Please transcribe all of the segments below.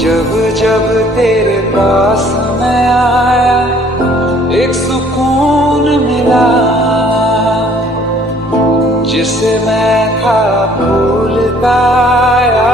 जब जब तेरे पास मैं आया, एक सुकून मिला, जिसे मैं था भूलता आया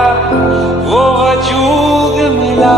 वो वजूद मिला।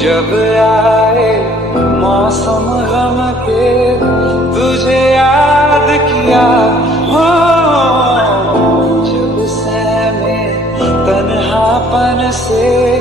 जब आए मौसम गम के तन्हापन से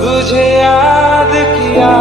तुझे याद किया।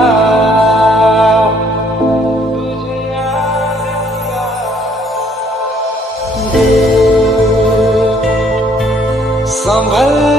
संभल